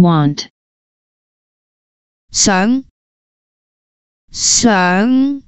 want, 想想